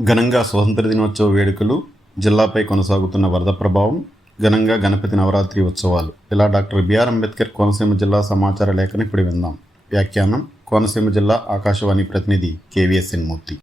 ఘనంగా స్వాతంత్ర దినోత్సవ వేడుకలు జిల్లాపై కొనసాగుతున్న వరద ప్రభావం ఘనంగా గణపతి నవరాత్రి ఉత్సవాలు. ఇలా డాక్టర్ బిఆర్ అంబేద్కర్ కోనసీమ జిల్లా సమాచార లేఖను ఇప్పుడు విందాం. వ్యాఖ్యానం కోనసీమ జిల్లా ఆకాశవాణి ప్రతినిధి కేవీఎస్ఎన్ మూర్తి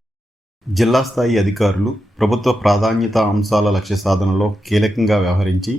జిల్లా స్థాయి అధికారులు ప్రభుత్వ ప్రాధాన్యత అంశాల లక్ష్య సాధనలో కీలకంగా వ్యవహరించి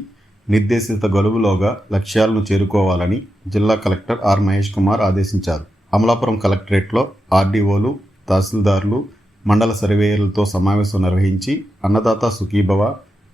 నిర్దేశిత గొలువులోగా లక్ష్యాలను చేరుకోవాలని జిల్లా కలెక్టర్ ఆర్ మహేష్ కుమార్ ఆదేశించారు. అమలాపురం కలెక్టరేట్లో ఆర్డీఓలు తహసీల్దార్లు మండల సర్వేయర్లతో సమావేశం నిర్వహించి అన్నదాత సుఖీభవ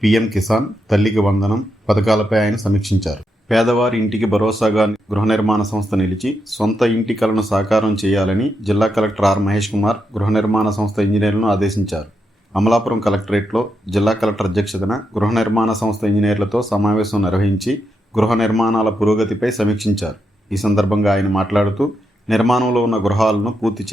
పీఎం కిసాన్ తల్లికి వందనం పథకాలపై ఆయన సమీక్షించారు. పేదవారి ఇంటికి భరోసాగా గృహ నిర్మాణ సంస్థ నిలిచి సొంత ఇంటి కలను సాకారం చేయాలని జిల్లా కలెక్టర్ ఆర్ మహేష్ కుమార్ గృహ నిర్మాణ సంస్థ ఇంజనీర్లను ఆదేశించారు. అమలాపురం కలెక్టరేట్లో జిల్లా కలెక్టర్ అధ్యక్షతన గృహ నిర్మాణ సంస్థ ఇంజనీర్లతో సమావేశం నిర్వహించి గృహ నిర్మాణాల పురోగతిపై సమీక్షించారు. ఈ సందర్భంగా ఆయన మాట్లాడుతూ నిర్మాణంలో ఉన్న గృహాలను పూర్తి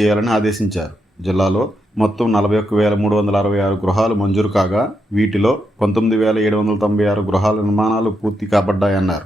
చేయాలని ఆదేశించారు. జిల్లాలో మొత్తం నలభై ఒక్క వేల మూడు వందల అరవై ఆరు గృహాలు మంజూరు కాగా వీటిలో పంతొమ్మిది వేల ఏడు వందల తొంభై ఆరు గృహాల నిర్మాణాలు పూర్తి కాబడ్డాయన్నారు.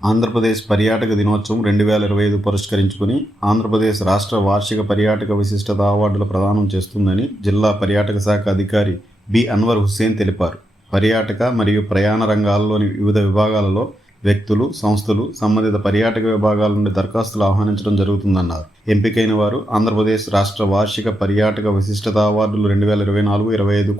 ఆంధ్రప్రదేశ్ పర్యాటక దినోత్సవం రెండు వేల ఇరవై ఐదు పురస్కరించుకుని ఆంధ్రప్రదేశ్ రాష్ట్ర వార్షిక పర్యాటక విశిష్టత అవార్డులు ప్రదానం చేస్తుందని జిల్లా పర్యాటక శాఖ అధికారి బి అన్వర్ హుస్సేన్ తెలిపారు. పర్యాటక మరియు ప్రయాణ రంగాల్లోని వివిధ విభాగాలలో వ్యక్తులు సంస్థలు సంబంధిత పర్యాటక విభాగాల నుండి దరఖాస్తులు ఆహ్వానించడం జరుగుతుందన్నారు. ఎంపికైన వారు ఆంధ్రప్రదేశ్ రాష్ట్ర వార్షిక పర్యాటక విశిష్టత అవార్డులు రెండు వేల ఇరవై నాలుగు ఇరవై ఐదు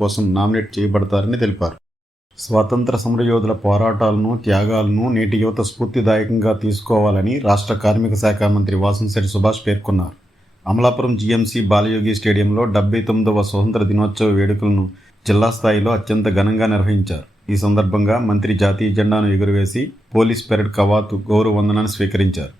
కోసం నామినేట్ చేయబడతారని తెలిపారు. స్వాతంత్ర సమరయోధుల పోరాటాలను త్యాగాలను నేటి యువత స్ఫూర్తిదాయకంగా తీసుకోవాలని రాష్ట్ర కార్మిక శాఖ మంత్రి వాసంశెట్టి సుభాష్ పేర్కొన్నారు. అమలాపురం జీఎంసీ బాలయోగి స్టేడియంలో డెబ్బై తొమ్మిదవ స్వతంత్ర దినోత్సవ వేడుకలను జిల్లా స్థాయిలో అత్యంత ఘనంగా నిర్వహించారు. ఈ సందర్భంగా మంత్రి జాతీయ జెండాను ఎగురవేసి పోలీస్ పెరడ్ కవాతు గౌరవ వందనాన్ని స్వీకరించారు.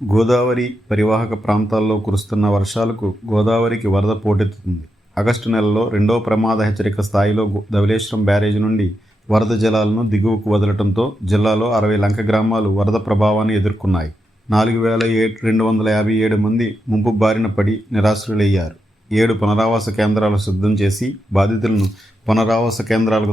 గోదావరి పరివాహక ప్రాంతాల్లో కురుస్తున్న వర్షాలకు గోదావరికి వరద పోటెత్తుతుంది. ఆగస్టు నెలలో రెండో ప్రమాద హెచ్చరిక స్థాయిలో ధవలేశ్వరం బ్యారేజ్ నుండి వరద జలాలను దిగువకు వదలటంతో జిల్లాలో అరవై లంక గ్రామాలు వరద ప్రభావాన్ని ఎదుర్కొన్నాయి. నాలుగు వేల ఏ రెండు వందల యాభై ఏడు మంది ముంపు బారిన పడి నిరాశ్రులయ్యారు. ఏడు పునరావాస కేంద్రాలు సిద్ధం చేసి బాధితులను పునరావాస కేంద్రాలకు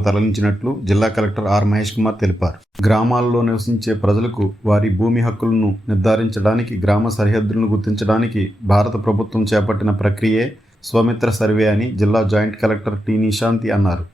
తరలించినట్లు జిల్లా కలెక్టర్ ఆర్ మహేష్ కుమార్ తెలిపారు. గ్రామాల్లో నివసించే ప్రజలకు వారి భూమి హక్కులను నిర్ధారించడానికి గ్రామ సరిహద్దులను గుర్తించడానికి భారత ప్రభుత్వం చేపట్టిన ప్రక్రియే స్వమిత్ర సర్వే అని జిల్లా జాయింట్ కలెక్టర్ టి నిశాంతి అన్నారు.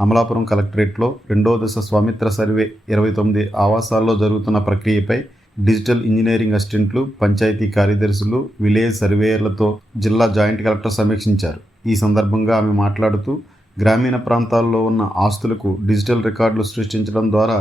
అమలాపురం కలెక్టరేట్లో రెండో దశ స్వామిత్ర సర్వే ఇరవై తొమ్మిది ఆవాసాల్లో జరుగుతున్న ప్రక్రియపై డిజిటల్ ఇంజనీరింగ్ అసిస్టెంట్లు పంచాయతీ కార్యదర్శులు విలేజ్ సర్వేయర్లతో జిల్లా జాయింట్ కలెక్టర్ సమీక్షించారు. ఈ సందర్భంగా ఆమె మాట్లాడుతూ గ్రామీణ ప్రాంతాల్లో ఉన్న ఆస్తులకు డిజిటల్ రికార్డులు సృష్టించడం ద్వారా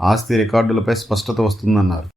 ఆస్తి రికార్డులపై స్పష్టత వస్తుందన్నారు.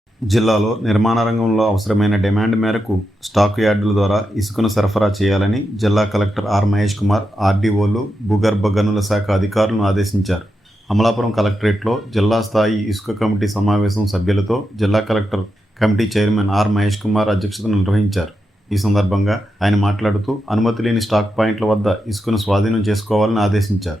జిల్లాలో నిర్మాణ రంగంలో అవసరమైన డిమాండ్ మేరకు స్టాక్ యార్డుల ద్వారా ఇసుకను సరఫరా చేయాలని జిల్లా కలెక్టర్ ఆర్ మహేష్ కుమార్ ఆర్డీఓలు భూగర్భ గనుల శాఖ అధికారులను ఆదేశించారు. అమలాపురం కలెక్టరేట్లో జిల్లా స్థాయి ఇసుక కమిటీ సమావేశం సభ్యులతో జిల్లా collector committee chairman R Mahesh Kumar అధ్యక్షతను నిర్వహించారు. ఈ సందర్భంగా ఆయన మాట్లాడుతూ అనుమతి లేని స్టాక్ పాయింట్ల వద్ద ఇసుకను స్వాధీనం చేసుకోవాలని ఆదేశించారు.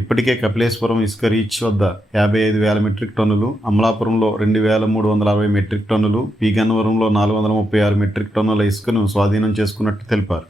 ఇప్పటికే కపిలేశ్వరం ఇసుక రీచ్ వద్ద యాభై ఐదు వేల మెట్రిక్ టన్నులు అమలాపురంలో రెండు వేల మూడు వందల అరవై మెట్రిక్ టన్నులు పీగన్నవరంలో నాలుగు వందల ముప్పై ఆరు మెట్రిక్ టన్నుల ఇసుకను స్వాధీనం చేసుకున్నట్టు తెలిపారు.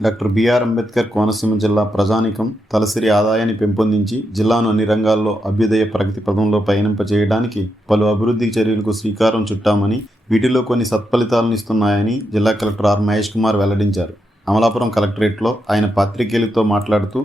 డాక్టర్ బిఆర్ అంబేద్కర్ కోనసీమ జిల్లా ప్రజానికం తలసిరి ఆదాయాన్ని పెంపొందించి జిల్లాను అన్ని రంగాల్లో అభ్యుదయ ప్రగతి పదంలో పయనింపజేయడానికి పలు అభివృద్ధి చర్యలకు శ్రీకారం చుట్టామని వీటిలో కొన్ని సత్ఫలితాలను ఇస్తున్నాయని జిల్లా కలెక్టర్ ఆర్ మహేష్ కుమార్ వెల్లడించారు. అమలాపురం కలెక్టరేట్లో ఆయన పాత్రికేయులతో మాట్లాడుతూ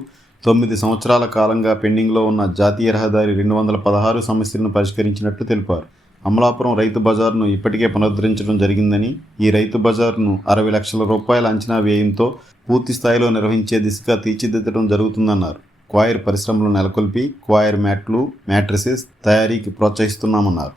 తొమ్మిది సంవత్సరాల కాలంగా పెండింగ్లో ఉన్న జాతీయ రహదారి రెండు వందల పదహారు సమస్యలను పరిష్కరించినట్లు తెలిపారు. అమలాపురం రైతు బజార్ను ఇప్పటికే పునరుద్ధరించడం జరిగిందని ఈ రైతు బజార్ను అరవై లక్షల రూపాయల అంచనా వ్యయంతో పూర్తి స్థాయిలో నిర్వహించే దిశగా తీర్చిదిద్దడం జరుగుతుందన్నారు. క్వాయర్ పరిశ్రమలు నెలకొల్పి క్వాయర్ మ్యాట్లు మ్యాట్రసెస్ తయారీకి ప్రోత్సహిస్తున్నామన్నారు.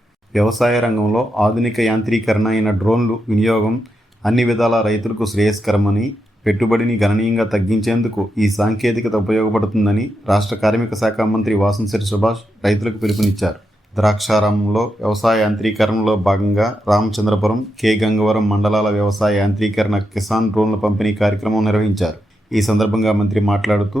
వ్యవసాయ రంగంలో ఆధునిక యాంత్రీకరణ అయిన డ్రోన్లు వినియోగం అన్ని విధాల రైతులకు శ్రేయస్కరమని పెట్టుబడిని గణనీయంగా తగ్గించేందుకు ఈ సాంకేతికత ఉపయోగపడుతుందని రాష్ట్ర కార్మిక శాఖ మంత్రి వాసంశెట్టి సుభాష్ రైతులకు పిలుపునిచ్చారు. ద్రాక్షారామంలో వ్యవసాయ యాంత్రీకరణలో భాగంగా రామచంద్రపురం కె. గంగవరం మండలాల వ్యవసాయ యాంత్రీకరణ కిసాన్ డ్రోన్ల పంపిణీ కార్యక్రమం నిర్వహించారు. ఈ సందర్భంగా మంత్రి మాట్లాడుతూ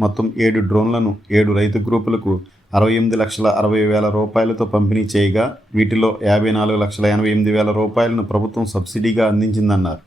మొత్తం ఏడు డ్రోన్లను ఏడు రైతు గ్రూపులకు అరవై ఎనిమిది లక్షల అరవై వేల రూపాయలతో పంపిణీ చేయగా వీటిలో యాభై నాలుగు లక్షల ఎనభై ఎనిమిది వేల రూపాయలను ప్రభుత్వం సబ్సిడీగా అందించిందన్నారు.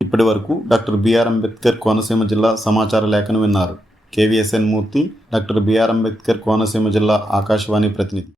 ఇప్పటి వరకు డాక్టర్ బిఆర్ అంబేద్కర్ కోనసీమ జిల్లా సమాచార లేఖను విన్నారు. KVSN Murthy doctor BR Ambedkar Konaseema జిల్లా ఆకాశవాణి ప్రతినిధి.